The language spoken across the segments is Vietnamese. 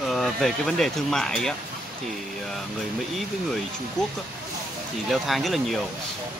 Ờ, về cái vấn đề thương mại á, thì ờ, người Mỹ với người Trung Quốc á, thì leo thang rất là nhiều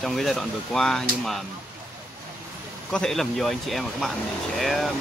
trong cái giai đoạn vừa qua. Nhưng mà có thể là nhiều anh chị em và các bạn thì sẽ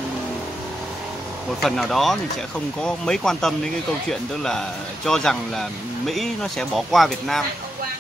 một phần nào đó thì sẽ không có mấy quan tâm đến cái câu chuyện tức là cho rằng là Mỹ nó sẽ bỏ qua Việt Nam.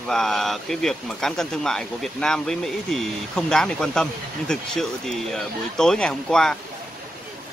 Và cái việc mà cán cân thương mại của Việt Nam với Mỹ thì không đáng để quan tâm. Nhưng thực sự thì ờ, buổi tối ngày hôm qua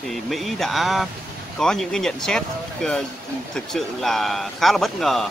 thì Mỹ đã có những cái nhận xét ờ, thực sự là khá là bất ngờ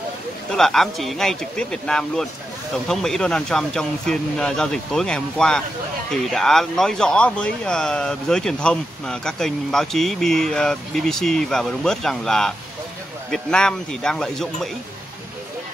tức là ám chỉ ngay trực tiếp Việt Nam luôn. Tổng thống Mỹ Donald Trump trong phiên ờ, giao dịch tối ngày hôm qua thì đã nói rõ với ờ, giới truyền thông ờ, các kênh báo chí B, ờ, BBC và Bloomberg rằng là Việt Nam thì đang lợi dụng Mỹ.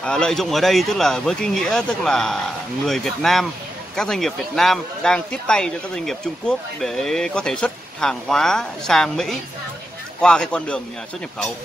À, lợi dụng ở đây tức là với cái nghĩa tức là người Việt Nam các doanh nghiệp Việt Nam đang tiếp tay cho các doanh nghiệp Trung Quốc để có thể xuất hàng hóa sang Mỹ qua cái con đường à, xuất nhập khẩu.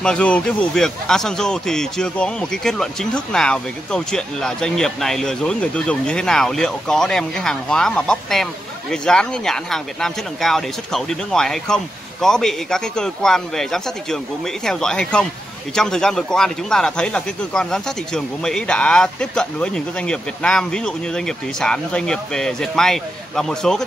Mặc dù cái vụ việc Asanzo thì chưa có một cái kết luận chính thức nào về cái câu chuyện là doanh nghiệp này lừa dối người tiêu dùng như thế nào, liệu có đem cái hàng hóa mà bóc tem, cái dán cái nhãn hàng Việt Nam chất lượng cao để xuất khẩu đi nước ngoài hay không, có bị các cái cơ quan về giám sát thị trường của Mỹ theo dõi hay không. Thì trong thời gian vừa qua thì chúng ta đã thấy là cái cơ quan giám sát thị trường của Mỹ đã tiếp cận với những cái doanh nghiệp Việt Nam, ví dụ như doanh nghiệp thủy sản, doanh nghiệp về dệt may và một số cái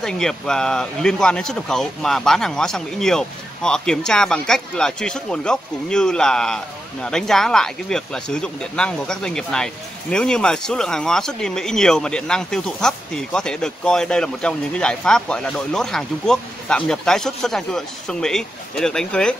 doanh nghiệp à, liên quan đến xuất nhập khẩu mà bán hàng hóa sang Mỹ nhiều. Họ kiểm tra bằng cách là truy xuất nguồn gốc cũng như là à, đánh giá lại cái việc là sử dụng điện năng của các doanh nghiệp này. Nếu như mà số lượng hàng hóa xuất đi Mỹ nhiều mà điện năng tiêu thụ thấp thì có thể được coi đây là một trong những cái giải pháp gọi là đội lốt hàng Trung Quốc tạm nhập tái xuất xuất sang sang Mỹ để được đánh thuế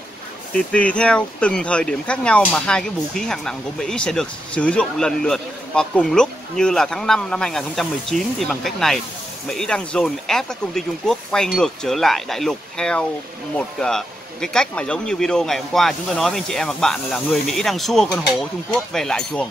thì tùy theo từng thời điểm khác nhau mà hai cái vũ khí hạng nặng của Mỹ sẽ được sử dụng lần lượt hoặc cùng lúc như là tháng 5 năm 2019 thì bằng cách này Mỹ đang dồn ép các công ty Trung Quốc quay ngược trở lại đại lục theo một uh, cái cách mà giống như video ngày hôm qua chúng tôi nói với anh chị em và các bạn là người Mỹ đang xua con hổ Trung Quốc về lại chuồng.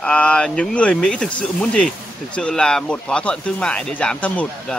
À, những người Mỹ thực sự muốn gì? Thực sự là một thỏa thuận thương mại để giảm thâm hụt uh,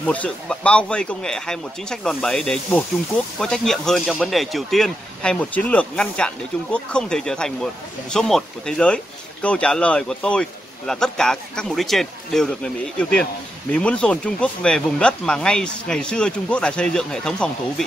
một sự bao vây công nghệ hay một chính sách đòn bẩy để buộc Trung Quốc có trách nhiệm hơn trong vấn đề Triều Tiên hay một chiến lược ngăn chặn để Trung Quốc không thể trở thành một số một của thế giới. Câu trả lời của tôi là tất cả các mục đích trên đều được người Mỹ ưu tiên. Mỹ muốn dồn Trung Quốc về vùng đất mà ngay ngày xưa Trung Quốc đã xây dựng hệ thống phòng thủ vị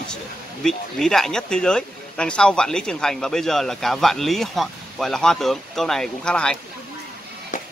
vị vĩ đại nhất thế giới. Đằng sau vạn lý trường thành và bây giờ là cả vạn lý hoa, gọi là hoa tướng. Câu này cũng khá là hay.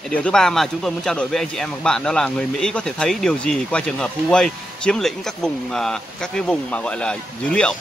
Điều thứ ba mà chúng tôi muốn trao đổi với anh chị em và các bạn đó là người Mỹ có thể thấy điều gì qua trường hợp Huawei chiếm lĩnh các vùng à, các cái vùng mà gọi là dữ liệu.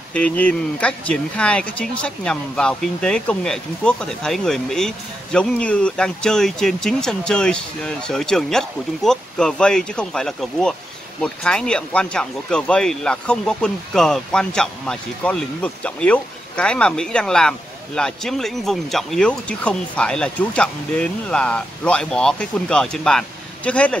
Thì nhìn cách triển khai các chính sách nhằm vào kinh tế công nghệ Trung Quốc có thể thấy người Mỹ giống như đang chơi trên chính sân chơi ờ, sở trường nhất của Trung Quốc, cờ vây chứ không phải là cờ vua. Một khái niệm quan trọng của cờ vây là không có quân cờ quan trọng mà chỉ có lĩnh vực trọng yếu. Cái mà Mỹ đang làm là chiếm lĩnh vùng trọng yếu chứ không phải là chú trọng đến là loại bỏ cái quân cờ trên bàn. Trước hết là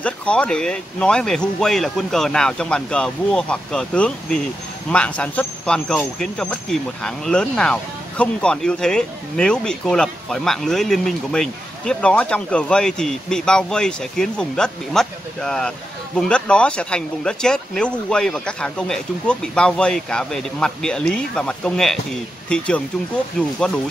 rất khó để nói về Huawei là quân cờ nào trong bàn cờ vua hoặc cờ tướng vì mạng sản xuất toàn cầu khiến cho bất kỳ một hãng lớn nào không còn ưu thế nếu bị cô lập khỏi mạng lưới liên minh của mình. Tiếp đó trong cờ vây thì bị bao vây sẽ khiến vùng đất bị mất à, vùng đất đó sẽ thành vùng đất chết nếu Huawei và các hãng công nghệ Trung Quốc bị bao vây cả về mặt địa lý và mặt công nghệ thì thị trường Trung Quốc dù có đủ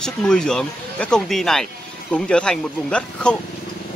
sức nuôi dưỡng, các công ty này cũng trở thành một vùng đất không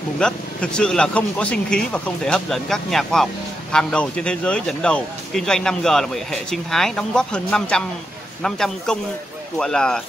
vùng đất thực sự là không có sinh khí và không thể hấp dẫn các nhà khoa học. Hàng đầu trên thế giới dẫn đầu, kinh doanh 5G là một hệ sinh thái đóng góp hơn 500 500 công gọi là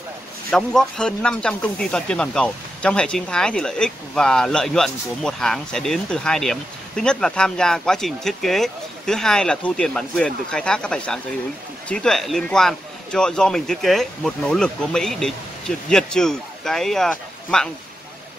đóng góp hơn 500 công ty toàn trên toàn cầu. Trong hệ sinh thái thì lợi ích và lợi nhuận của một hãng sẽ đến từ hai điểm. Thứ nhất là tham gia quá trình thiết kế, thứ hai là thu tiền bản quyền từ khai thác các tài sản sở hữu trí tuệ liên quan cho do mình thiết kế. Một nỗ lực của Mỹ để diệt trừ cái à, mạng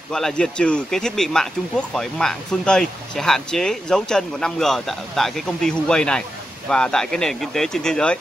gọi là diệt trừ cái thiết bị mạng Trung Quốc khỏi mạng phương Tây sẽ hạn chế dấu chân của 5G tại, tại cái công ty Huawei này và tại cái nền kinh tế trên thế giới.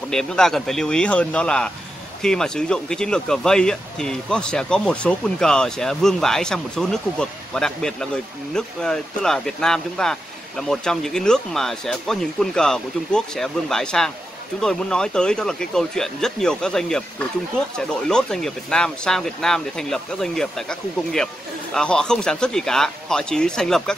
Một điểm chúng ta cần phải lưu ý hơn đó là khi mà sử dụng cái chiến lược cờ vây ấy, thì có sẽ có một số quân cờ sẽ vương vãi sang một số nước khu vực. Và đặc biệt là người nước ờ, tức là Việt Nam chúng ta là một trong những cái nước mà sẽ có những quân cờ của Trung Quốc sẽ vương vãi sang. Chúng tôi muốn nói tới đó là cái câu chuyện rất nhiều các doanh nghiệp của Trung Quốc sẽ đội lốt doanh nghiệp Việt Nam sang Việt Nam để thành lập các doanh nghiệp tại các khu công nghiệp. À, họ không sản xuất gì cả họ chỉ thành lập các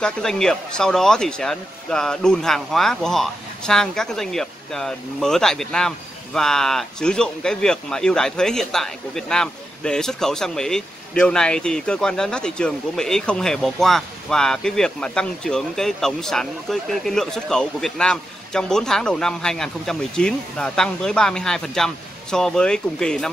các cái doanh nghiệp sau đó thì sẽ à, đùn hàng hóa của họ sang các cái doanh nghiệp ờ, à, mở tại Việt Nam và sử dụng cái việc mà ưu đãi thuế hiện tại của Việt Nam để xuất khẩu sang Mỹ. Điều này thì cơ quan giám sát thị trường của Mỹ không hề bỏ qua và cái việc mà tăng trưởng cái tổng sản cái cái, cái lượng xuất khẩu của Việt Nam trong 4 tháng đầu năm 2019 là tăng tới 32% so với cùng kỳ năm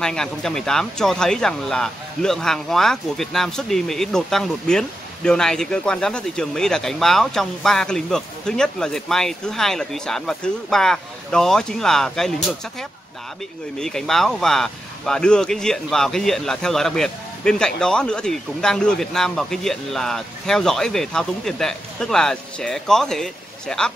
2018 cho thấy rằng là lượng hàng hóa của Việt Nam xuất đi Mỹ đột tăng đột biến. Điều này thì cơ quan giám sát thị trường Mỹ đã cảnh báo trong ba cái lĩnh vực. Thứ nhất là dệt may, thứ hai là thủy sản và thứ ba đó chính là cái lĩnh vực sắt thép đã bị người Mỹ cảnh báo và và đưa cái diện vào cái diện là theo dõi đặc biệt. Bên cạnh đó nữa thì cũng đang đưa Việt Nam vào cái diện là theo dõi về thao túng tiền tệ, tức là sẽ có thể sẽ áp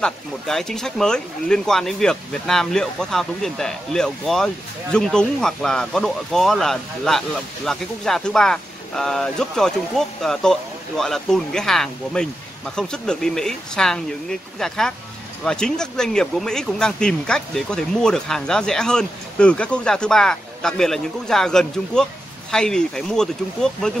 đặt một cái chính sách mới liên quan đến việc Việt Nam liệu có thao túng tiền tệ, liệu có dung túng hoặc là có độ có là là là, là cái quốc gia thứ ba uh, giúp cho Trung Quốc uh, tội gọi là tùn cái hàng của mình mà không xuất được đi Mỹ sang những cái quốc gia khác và chính các doanh nghiệp của Mỹ cũng đang tìm cách để có thể mua được hàng giá rẻ hơn từ các quốc gia thứ ba, đặc biệt là những quốc gia gần Trung Quốc thay vì phải mua từ Trung Quốc với cái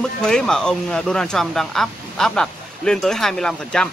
mức thuế mà ông ờ, Donald Trump đang áp áp đặt lên tới 25%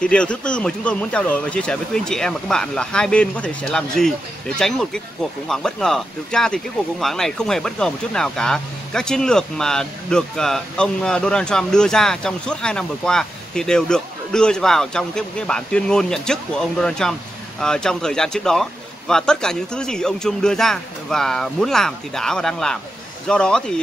thì điều thứ tư mà chúng tôi muốn trao đổi và chia sẻ với quý anh chị em và các bạn là hai bên có thể sẽ làm gì để tránh một cái cuộc khủng hoảng bất ngờ. Thực ra thì cái cuộc khủng hoảng này không hề bất ngờ một chút nào cả. Các chiến lược mà được ờ, ông ờ, Donald Trump đưa ra trong suốt 2 năm vừa qua thì đều được đưa vào trong cái cái bản tuyên ngôn nhận chức của ông Donald Trump uh, trong thời gian trước đó. Và tất cả những thứ gì ông Trump đưa ra và muốn làm thì đã và đang làm. Do đó thì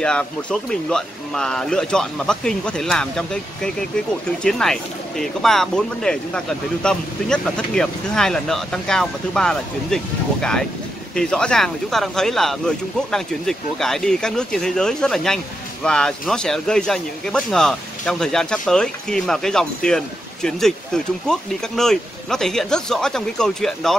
ờ, một số cái bình luận mà lựa chọn mà Bắc Kinh có thể làm trong cái cái cái cái cuộc thư chiến này thì có ba bốn vấn đề chúng ta cần phải lưu tâm. Thứ nhất là thất nghiệp thứ hai là nợ tăng cao và thứ ba là chuyển dịch của cái. Thì rõ ràng là chúng ta đang thấy là người Trung Quốc đang chuyển dịch của cái đi các nước trên thế giới rất là nhanh và nó sẽ gây ra những cái bất ngờ trong thời gian sắp tới khi mà cái dòng tiền chuyển dịch từ Trung Quốc đi các nơi nó thể hiện rất rõ trong cái câu chuyện đó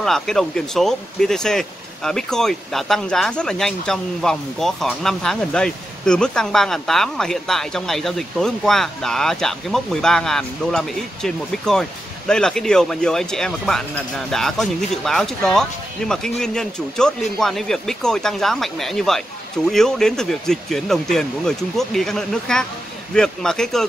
là cái đồng tiền số BTC À, Bitcoin đã tăng giá rất là nhanh trong vòng có khoảng 5 tháng gần đây từ mức tăng 3.800 mà hiện tại trong ngày giao dịch tối hôm qua đã chạm cái mốc 13.000 đô la Mỹ trên một Bitcoin. Đây là cái điều mà nhiều anh chị em và các bạn đã có những cái dự báo trước đó. Nhưng mà cái nguyên nhân chủ chốt liên quan đến việc Bitcoin tăng giá mạnh mẽ như vậy chủ yếu đến từ việc dịch chuyển đồng tiền của người Trung Quốc đi các nước khác việc mà cái cơ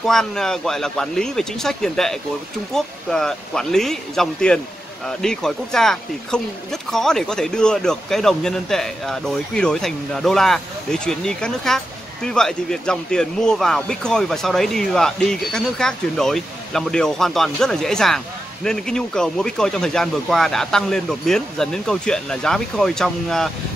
quan ờ, gọi là quản lý về chính sách tiền tệ của Trung Quốc ờ, quản lý dòng tiền ờ, đi khỏi quốc gia thì không, rất khó để có thể đưa được cái đồng nhân dân tệ đổi, quy đổi thành đô la để chuyển đi các nước khác. Tuy vậy thì việc dòng tiền mua vào Bitcoin và sau đấy đi và đi các nước khác chuyển đổi là một điều hoàn toàn rất là dễ dàng. Nên cái nhu cầu mua Bitcoin trong thời gian vừa qua đã tăng lên đột biến, dẫn đến câu chuyện là giá Bitcoin trong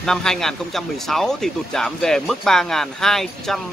năm 2016 thì tụt giảm về mức 3.200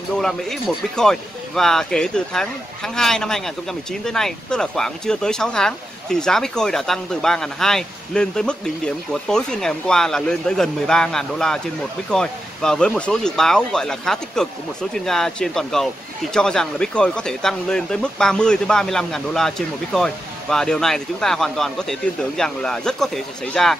đô la Mỹ một Bitcoin và kể từ tháng tháng 2 năm 2019 tới nay, tức là khoảng chưa tới 6 tháng thì giá Bitcoin đã tăng từ 3.200 lên tới mức đỉnh điểm của tối phiên ngày hôm qua là lên tới gần 13.000 đô la trên một Bitcoin. Và với một số dự báo gọi là khá tích cực của một số chuyên gia trên toàn cầu thì cho rằng là Bitcoin có thể tăng lên tới mức 30 tới 35.000 đô la trên một Bitcoin. Và điều này thì chúng ta hoàn toàn có thể tin tưởng rằng là rất có thể sẽ xảy ra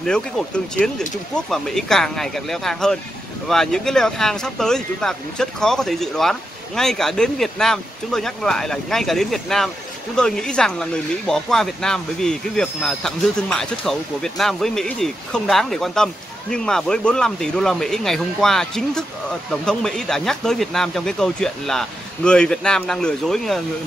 nếu cái cuộc thương chiến giữa Trung Quốc và Mỹ càng ngày càng leo thang hơn. Và những cái leo thang sắp tới thì chúng ta cũng rất khó có thể dự đoán ngay cả đến Việt Nam chúng tôi nhắc lại là ngay cả đến Việt Nam chúng tôi nghĩ rằng là người Mỹ bỏ qua Việt Nam bởi vì cái việc mà thặng dư thương mại xuất khẩu của Việt Nam với Mỹ thì không đáng để quan tâm. Nhưng mà với 45 tỷ đô la Mỹ ngày hôm qua chính thức ờ, tổng thống Mỹ đã nhắc tới Việt Nam trong cái câu chuyện là người Việt Nam đang lừa dối người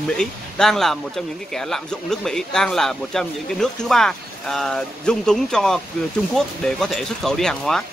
Mỹ đang là một trong những cái kẻ lạm dụng nước Mỹ đang là một trong những cái nước thứ ba à, dung túng cho ờ, Trung Quốc để có thể xuất khẩu đi hàng hóa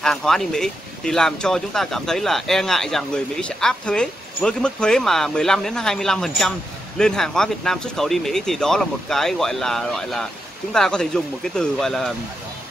hàng hóa đi Mỹ. Thì làm cho chúng ta cảm thấy là e ngại rằng người Mỹ sẽ áp thuế với cái mức thuế mà 15 đến 25% lên hàng hóa Việt Nam xuất khẩu đi Mỹ thì đó là một cái gọi là gọi là chúng ta có thể dùng một cái từ gọi là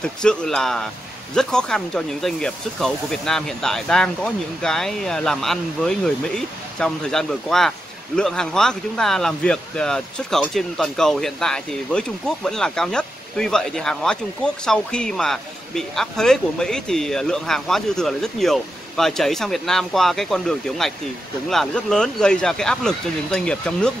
thực sự là rất khó khăn cho những doanh nghiệp xuất khẩu của Việt Nam hiện tại đang có những cái à, làm ăn với người Mỹ trong thời gian vừa qua. Lượng hàng hóa của chúng ta làm việc à, xuất khẩu trên toàn cầu hiện tại thì với Trung Quốc vẫn là cao nhất. Tuy vậy thì hàng hóa Trung Quốc sau khi mà bị áp thuế của Mỹ thì à, lượng hàng hóa dư thừa là rất nhiều và chảy sang Việt Nam qua cái con đường tiểu ngạch thì cũng là rất lớn gây ra cái áp lực cho những doanh nghiệp trong nước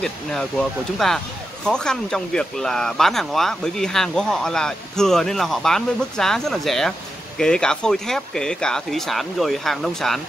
Việt à, của của chúng ta. Khó khăn trong việc là bán hàng hóa bởi vì hàng của họ là thừa nên là họ bán với mức giá rất là rẻ kể cả phôi thép kể cả thủy sản rồi hàng nông sản.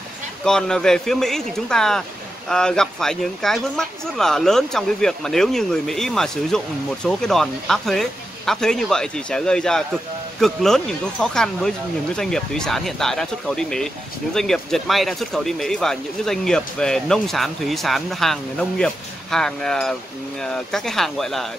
Còn về phía Mỹ thì chúng ta à, gặp phải những cái vướng mắt rất là lớn trong cái việc mà nếu như người Mỹ mà sử dụng một số cái đòn áp thuế áp thuế như vậy thì sẽ gây ra cực cực lớn những cái khó khăn với những cái doanh nghiệp thủy sản hiện tại đang xuất khẩu đi Mỹ, những doanh nghiệp dệt may đang xuất khẩu đi Mỹ và những cái doanh nghiệp về nông sản, thủy sản, hàng nông nghiệp, hàng à, ừ, à, các cái hàng gọi là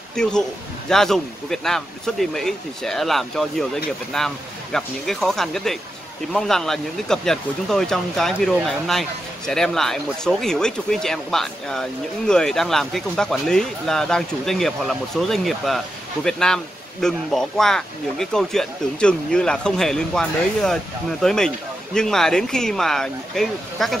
tiêu thụ gia dùng của Việt Nam xuất đi Mỹ thì sẽ làm cho nhiều doanh nghiệp Việt Nam gặp những cái khó khăn nhất định. Thì mong rằng là những cái cập nhật của chúng tôi trong cái video ngày hôm nay sẽ đem lại một số cái hữu ích cho quý chị em và các bạn. À, những người đang làm cái công tác quản lý là đang chủ doanh nghiệp hoặc là một số doanh nghiệp à, của Việt Nam đừng bỏ qua những cái câu chuyện tưởng chừng như là không hề liên quan tới ờ, tới mình. Nhưng mà đến khi mà cái các cái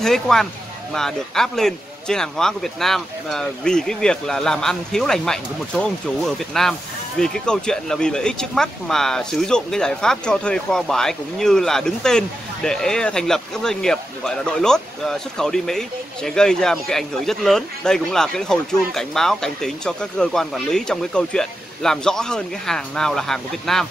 thuế quan mà được áp lên trên hàng hóa của Việt Nam à, vì cái việc là làm ăn thiếu lành mạnh của một số ông chủ ở Việt Nam vì cái câu chuyện là vì lợi ích trước mắt mà sử dụng cái giải pháp cho thuê kho bãi cũng như là đứng tên để thành lập các doanh nghiệp gọi là đội lốt ờ, xuất khẩu đi Mỹ sẽ gây ra một cái ảnh hưởng rất lớn. Đây cũng là cái hồi chuông cảnh báo cảnh tỉnh cho các cơ quan quản lý trong cái câu chuyện làm rõ hơn cái hàng nào là hàng của Việt Nam,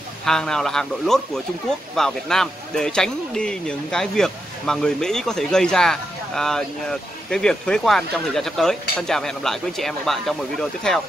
hàng nào là hàng đội lốt của Trung Quốc vào Việt Nam để tránh đi những cái việc mà người Mỹ có thể gây ra à, cái việc thuế quan trong thời gian sắp tới. Thân chào và hẹn gặp lại quý anh chị em và các bạn trong một video tiếp theo.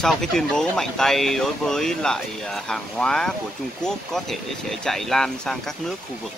Sau cái tuyên bố mạnh tay đối với lại à, hàng hóa của Trung Quốc có thể sẽ chạy lan sang các nước khu vực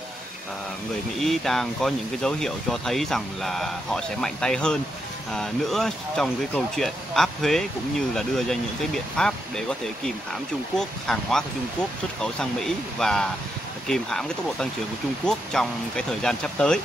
à, người Mỹ đang có những cái dấu hiệu cho thấy rằng là họ sẽ mạnh tay hơn. À, nữa trong cái câu chuyện áp thuế cũng như là đưa ra những cái biện pháp để có thể kìm hãm Trung Quốc hàng hóa của Trung Quốc xuất khẩu sang Mỹ và kìm hãm cái tốc độ tăng trưởng của Trung Quốc trong cái thời gian sắp tới.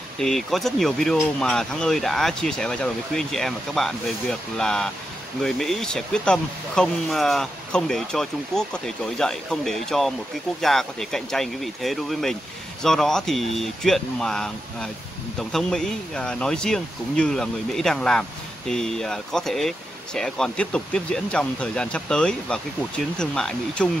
Thì có rất nhiều video mà Thắng ơi đã chia sẻ và trao đổi với quý anh chị em và các bạn về việc là người Mỹ sẽ quyết tâm không ờ, không để cho Trung Quốc có thể trỗi dậy, không để cho một cái quốc gia có thể cạnh tranh cái vị thế đối với mình. Do đó thì chuyện mà ờ, tổng thống Mỹ ờ, nói riêng cũng như là người Mỹ đang làm thì có thể sẽ còn tiếp tục tiếp diễn trong thời gian sắp tới và cái cuộc chiến thương mại Mỹ Trung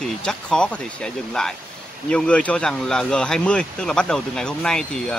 thì chắc khó có thể sẽ dừng lại. Nhiều người cho rằng là G20 tức là bắt đầu từ ngày hôm nay thì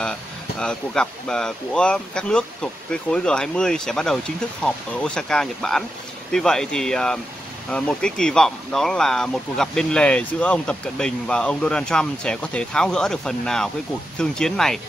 uh, cuộc gặp uh, của các nước thuộc cái khối G20 sẽ bắt đầu chính thức họp ở Osaka, Nhật Bản. Tuy vậy thì uh, một cái kỳ vọng đó là một cuộc gặp bên lề giữa ông Tập Cận Bình và ông Donald Trump sẽ có thể tháo gỡ được phần nào cái cuộc thương chiến này.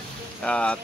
Uh,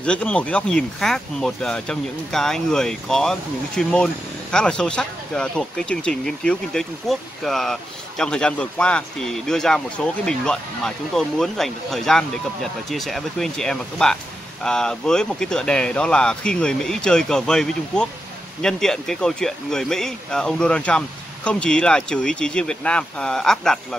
dưới cái một cái góc nhìn khác một uh, trong những cái người có những chuyên môn khá là sâu sắc ờ, thuộc cái chương trình nghiên cứu kinh tế Trung Quốc ờ, trong thời gian vừa qua thì đưa ra một số cái bình luận mà chúng tôi muốn dành thời gian để cập nhật và chia sẻ với quý anh chị em và các bạn. À, với một cái tựa đề đó là khi người Mỹ chơi cờ vây với Trung Quốc nhân tiện cái câu chuyện người Mỹ à, ông Donald Trump không chỉ là chửi chỉ riêng Việt Nam à, áp đặt là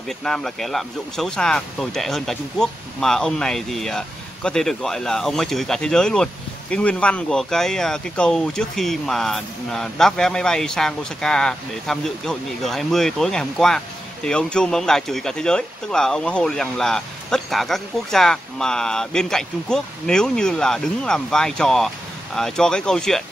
Việt Nam là kẻ lạm dụng xấu xa tồi tệ hơn cả Trung Quốc mà ông này thì à, có thể được gọi là ông ấy chửi cả thế giới luôn cái nguyên văn của cái à, cái câu trước khi mà à, đáp vé máy bay sang Osaka để tham dự cái hội nghị G20 tối ngày hôm qua thì ông Trump ông đã chửi cả thế giới tức là ông ấy hô rằng là tất cả các cái quốc gia mà bên cạnh Trung Quốc nếu như là đứng làm vai trò à, cho cái câu chuyện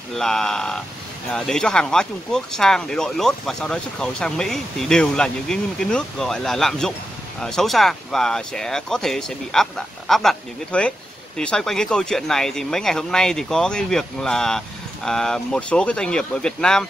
là à, để cho hàng hóa Trung Quốc sang để đội lốt và sau đó xuất khẩu sang Mỹ thì đều là những cái cái nước gọi là lạm dụng à, xấu xa và sẽ có thể sẽ bị áp đặt, áp đặt những cái thuế thì xoay quanh cái câu chuyện này thì mấy ngày hôm nay thì có cái việc là à, một số cái doanh nghiệp ở Việt Nam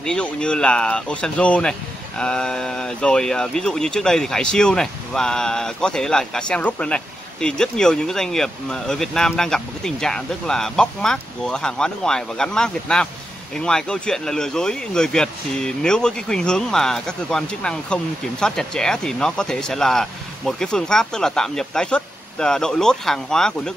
ví dụ như là Osanzo này à, rồi à, ví dụ như trước đây thì Khải Siêu này và có thể là cả Senrup này này. Thì rất nhiều những cái doanh nghiệp ở Việt Nam đang gặp một cái tình trạng tức là bóc mác của hàng hóa nước ngoài và gắn mác Việt Nam. Thì ngoài câu chuyện là lừa dối người Việt thì nếu với cái khuynh hướng mà các cơ quan chức năng không kiểm soát chặt chẽ thì nó có thể sẽ là một cái phương pháp tức là tạm nhập tái xuất. Ờ, đội lốt hàng hóa của nước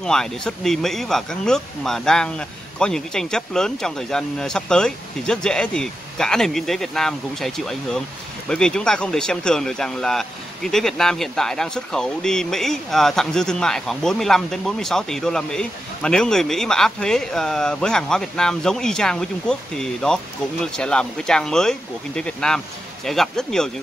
ngoài để xuất đi Mỹ và các nước mà đang có những cái tranh chấp lớn trong thời gian ờ, sắp tới thì rất dễ thì cả nền kinh tế Việt Nam cũng sẽ chịu ảnh hưởng. Bởi vì chúng ta không thể xem thường được rằng là kinh tế Việt Nam hiện tại đang xuất khẩu đi Mỹ à, thặng dư thương mại khoảng 45 đến 46 tỷ đô la Mỹ. Mà nếu người Mỹ mà áp thuế à, với hàng hóa Việt Nam giống y chang với Trung Quốc thì đó cũng sẽ là một cái trang mới của kinh tế Việt Nam sẽ gặp rất nhiều những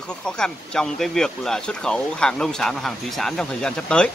khó khăn trong cái việc là xuất khẩu hàng nông sản và hàng thủy sản trong thời gian sắp tới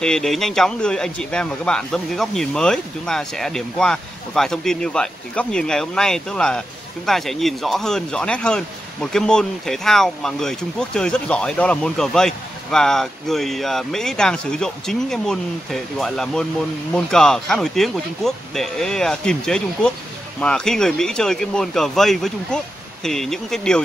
thì để nhanh chóng đưa anh chị em và các bạn tới một cái góc nhìn mới thì chúng ta sẽ điểm qua một vài thông tin như vậy. Thì góc nhìn ngày hôm nay tức là chúng ta sẽ nhìn rõ hơn, rõ nét hơn một cái môn thể thao mà người Trung Quốc chơi rất giỏi, đó là môn cờ vây. Và người à, Mỹ đang sử dụng chính cái môn thể, gọi là môn môn môn cờ khá nổi tiếng của Trung Quốc để à, kiềm chế Trung Quốc. Mà khi người Mỹ chơi cái môn cờ vây với Trung Quốc thì những cái điều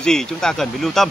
gì chúng ta cần phải lưu tâm?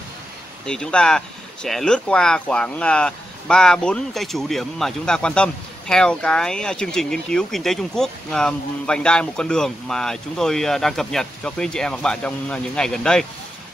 Thì chúng ta sẽ lướt qua khoảng à, ba bốn cái chủ điểm mà chúng ta quan tâm. Theo cái à, chương trình nghiên cứu kinh tế Trung Quốc à, vành đai một con đường mà chúng tôi à, đang cập nhật cho quý anh chị em và các bạn trong những ngày gần đây.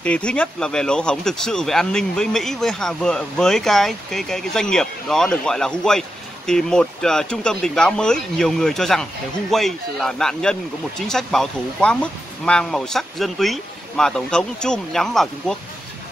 Thì thứ nhất là về lỗ hổng thực sự về an ninh với Mỹ với với cái cái cái, cái doanh nghiệp đó được gọi là Huawei. Thì một uh, trung tâm tình báo mới nhiều người cho rằng thì Huawei là nạn nhân của một chính sách bảo thủ quá mức mang màu sắc dân túy mà tổng thống Trump nhắm vào Trung Quốc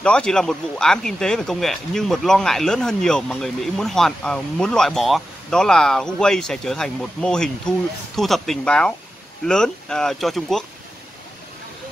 đó chỉ là một vụ án kinh tế về công nghệ nhưng một lo ngại lớn hơn nhiều mà người Mỹ muốn hoàn à, muốn loại bỏ đó là Huawei sẽ trở thành một mô hình thu thu thập tình báo lớn à, cho Trung Quốc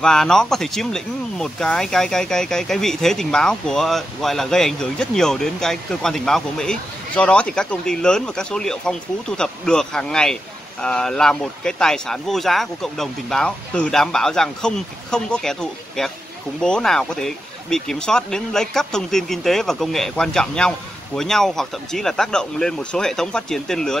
và nó có thể chiếm lĩnh một cái cái cái cái cái cái vị thế tình báo của gọi là gây ảnh hưởng rất nhiều đến cái cơ quan tình báo của Mỹ. Do đó thì các công ty lớn và các số liệu phong phú thu thập được hàng ngày à, là một cái tài sản vô giá của cộng đồng tình báo từ đảm bảo rằng không không có kẻ thù kẻ khủng bố nào có thể bị kiểm soát đến lấy cắp thông tin kinh tế và công nghệ quan trọng nhau, của nhau hoặc thậm chí là tác động lên một số hệ thống phát triển tên lửa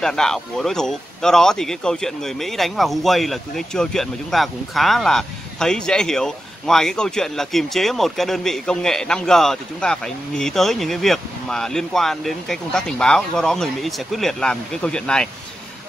đạn đạo của đối thủ. Do đó thì cái câu chuyện người Mỹ đánh vào Huawei là cái câu chuyện mà chúng ta cũng khá là thấy dễ hiểu. Ngoài cái câu chuyện là kiềm chế một cái đơn vị công nghệ 5G thì chúng ta phải nghĩ tới những cái việc mà liên quan đến cái công tác tình báo. Do đó người Mỹ sẽ quyết liệt làm cái câu chuyện này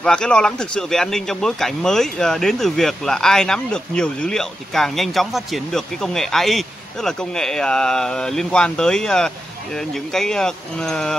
và cái lo lắng thực sự về an ninh trong bối cảnh mới ờ, đến từ việc là ai nắm được nhiều dữ liệu thì càng nhanh chóng phát triển được cái công nghệ AI tức là công nghệ ờ, liên quan tới ờ, những cái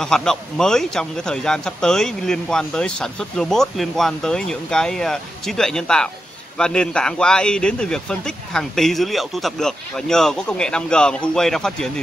hoạt động mới trong cái thời gian sắp tới, liên quan tới sản xuất robot, liên quan tới những cái trí tuệ nhân tạo và nền tảng của AI đến từ việc phân tích hàng tỷ dữ liệu thu thập được và nhờ có công nghệ 5G mà Huawei đang phát triển thì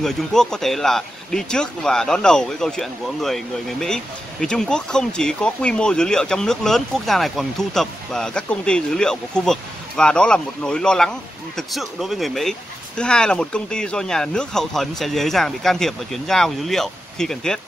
người Trung Quốc có thể là đi trước và đón đầu cái câu chuyện của người người người Mỹ. Vì Trung Quốc không chỉ có quy mô dữ liệu trong nước lớn, quốc gia này còn thu thập và các công ty dữ liệu của khu vực và đó là một nỗi lo lắng thực sự đối với người Mỹ. Thứ hai là một công ty do nhà nước hậu thuẫn sẽ dễ dàng bị can thiệp và chuyển giao dữ liệu khi cần thiết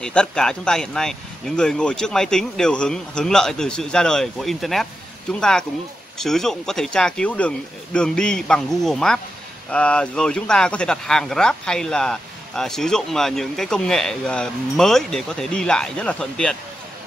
thì tất cả chúng ta hiện nay những người ngồi trước máy tính đều hứng hứng lợi từ sự ra đời của internet chúng ta cũng sử dụng có thể tra cứu đường đường đi bằng Google Maps. À, rồi chúng ta có thể đặt hàng Grab hay là à, sử dụng à, những cái công nghệ à, mới để có thể đi lại rất là thuận tiện.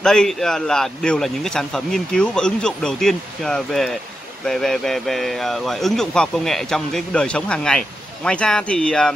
Đây à, là đều là những cái sản phẩm nghiên cứu và ứng dụng đầu tiên à, về về về về về à, gọi ứng dụng khoa học công nghệ trong cái đời sống hàng ngày. Ngoài ra thì à,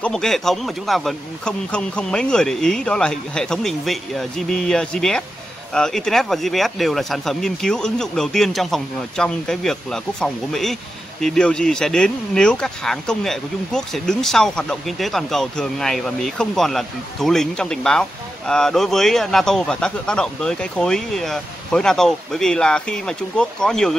có một cái hệ thống mà chúng ta vẫn không không không mấy người để ý đó là hệ thống định vị à, uh, GB uh, à, GPS uh, internet và GPS đều là sản phẩm nghiên cứu ứng dụng đầu tiên trong phòng ờ, trong cái việc là quốc phòng của Mỹ. Thì điều gì sẽ đến nếu các hãng công nghệ của Trung Quốc sẽ đứng sau hoạt động kinh tế toàn cầu thường ngày và Mỹ không còn là thủ lĩnh trong tình báo? À, đối với NATO và tác tác động tới cái khối ờ, khối NATO. Bởi vì là khi mà Trung Quốc có nhiều dữ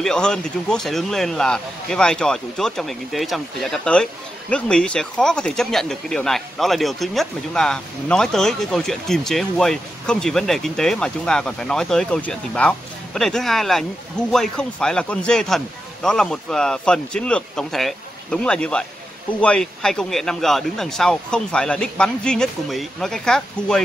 liệu hơn thì Trung Quốc sẽ đứng lên là cái vai trò chủ chốt trong nền kinh tế trong thời gian sắp tới. Nước Mỹ sẽ khó có thể chấp nhận được cái điều này. Đó là điều thứ nhất mà chúng ta nói tới cái câu chuyện kiềm chế Huawei. Không chỉ vấn đề kinh tế mà chúng ta còn phải nói tới câu chuyện tình báo. Vấn đề thứ hai là Huawei không phải là con dê thần. Đó là một ờ, phần chiến lược tổng thể. Đúng là như vậy. Huawei hay công nghệ 5G đứng đằng sau không phải là đích bắn duy nhất của Mỹ. Nói cách khác, Huawei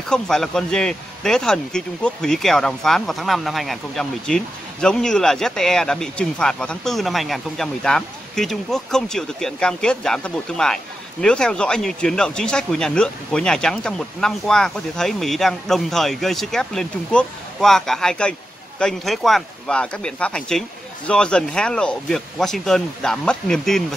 không phải là con dê tế thần khi Trung Quốc hủy kèo đàm phán vào tháng 5 năm 2019, giống như là ZTE đã bị trừng phạt vào tháng 4 năm 2018 khi Trung Quốc không chịu thực hiện cam kết giảm thâm hụt thương mại. Nếu theo dõi những chuyển động chính sách của nhà nước của Nhà Trắng trong một năm qua, có thể thấy Mỹ đang đồng thời gây sức ép lên Trung Quốc qua cả hai kênh, kênh thuế quan và các biện pháp hành chính do dần hé lộ việc Washington đã mất niềm tin và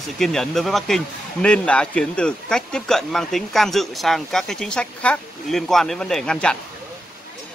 sự kiên nhẫn đối với Bắc Kinh nên đã chuyển từ cách tiếp cận mang tính can dự sang các cái chính sách khác liên quan đến vấn đề ngăn chặn.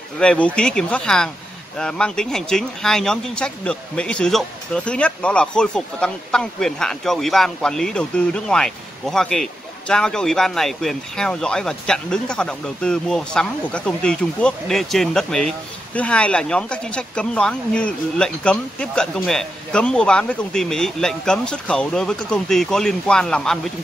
Về vũ khí kiểm soát hàng ờ, mang tính hành chính, hai nhóm chính sách được Mỹ sử dụng. Thứ nhất đó là khôi phục và tăng tăng quyền hạn cho Ủy ban quản lý đầu tư nước ngoài của Hoa Kỳ trao cho ủy ban này quyền theo dõi và chặn đứng các hoạt động đầu tư mua sắm của các công ty Trung Quốc trên đất Mỹ. Thứ hai là nhóm các chính sách cấm đoán như lệnh cấm tiếp cận công nghệ, cấm mua bán với công ty Mỹ, lệnh cấm xuất khẩu đối với các công ty có liên quan làm ăn với Trung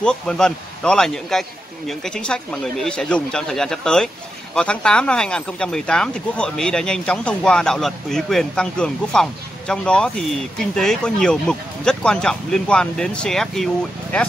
Quốc, vân vân. Đó là những cái những cái chính sách mà người Mỹ sẽ dùng trong thời gian sắp tới. Vào tháng 8 năm 2018 thì Quốc hội Mỹ đã nhanh chóng thông qua đạo luật ủy quyền tăng cường quốc phòng. Trong đó thì kinh tế có nhiều mục rất quan trọng liên quan đến CFIUS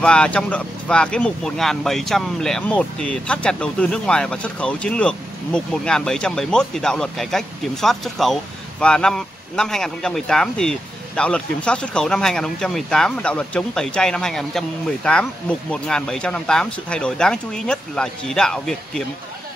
và trong đó, và cái mục 1701 thì thắt chặt đầu tư nước ngoài và xuất khẩu chiến lược. Mục 1771 thì đạo luật cải cách kiểm soát xuất khẩu. Và năm năm 2018 thì đạo luật kiểm soát xuất khẩu năm 2018 và đạo luật chống tẩy chay năm 2018 mục 1758 sự thay đổi đáng chú ý nhất là chỉ đạo việc kiểm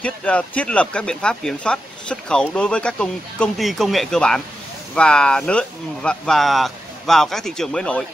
thiết uh, thiết lập các biện pháp kiểm soát xuất khẩu đối với các công công ty công nghệ cơ bản và nới và, và vào các thị trường mới nổi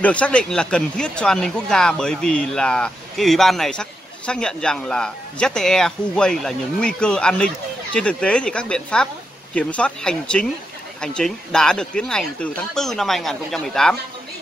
được xác định là cần thiết cho an ninh quốc gia bởi vì là cái ủy ban này xác xác nhận rằng là ZTE, Huawei là những nguy cơ an ninh. Trên thực tế thì các biện pháp kiểm soát hành chính hành chính đã được tiến hành từ tháng 4 năm 2018.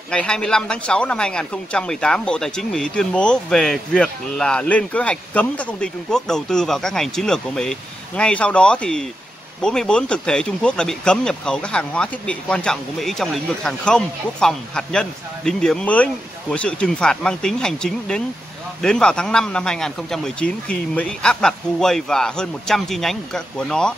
Ngày 25 tháng 6 năm 2018, Bộ Tài chính Mỹ tuyên bố về việc là lên kế hoạch cấm các công ty Trung Quốc đầu tư vào các ngành chiến lược của Mỹ. Ngay sau đó thì 44 thực thể Trung Quốc đã bị cấm nhập khẩu các hàng hóa thiết bị quan trọng của Mỹ trong lĩnh vực hàng không, quốc phòng, hạt nhân. Đỉnh điểm mới của sự trừng phạt mang tính hành chính đến đến vào tháng 5 năm 2019 khi Mỹ áp đặt Huawei và hơn 100 chi nhánh của, của nó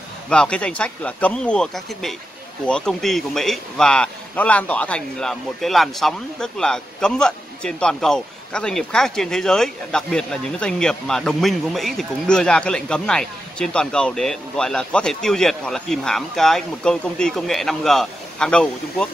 vào cái danh sách là cấm mua các thiết bị của công ty của Mỹ và nó lan tỏa thành là một cái làn sóng tức là cấm vận trên toàn cầu các doanh nghiệp khác trên thế giới, đặc biệt là những doanh nghiệp mà đồng minh của Mỹ thì cũng đưa ra cái lệnh cấm này trên toàn cầu để gọi là có thể tiêu diệt hoặc là kìm hãm cái một công ty công nghệ 5G hàng đầu của Trung Quốc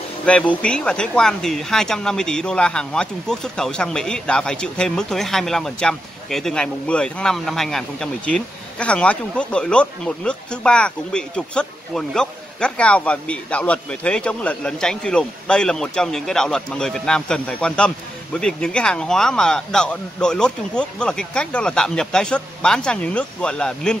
về vũ khí và thuế quan thì 250 tỷ đô la hàng hóa Trung Quốc xuất khẩu sang Mỹ đã phải chịu thêm mức thuế 25% kể từ ngày 10 tháng 5 năm 2019. Các hàng hóa Trung Quốc đội lốt một nước thứ ba cũng bị trục xuất nguồn gốc gắt gao và bị đạo luật về thuế chống lẩn lấn tránh truy lùng. Đây là một trong những cái đạo luật mà người Việt Nam cần phải quan tâm. Bởi vì những cái hàng hóa mà đạo, đội lốt Trung Quốc đó là cái cách đó là tạm nhập tái xuất bán sang những nước gọi là liên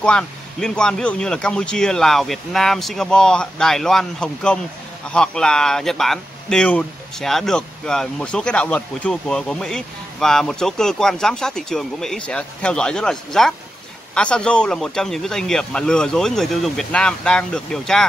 quan liên quan ví dụ như là Campuchia, Lào, Việt Nam, Singapore, Đài Loan, Hồng Kông hoặc là Nhật Bản đều sẽ được ờ, một số cái đạo luật của chu của của Mỹ và một số cơ quan giám sát thị trường của Mỹ sẽ theo dõi rất là giáp. Asanzo là một trong những cái doanh nghiệp mà lừa dối người tiêu dùng Việt Nam đang được điều tra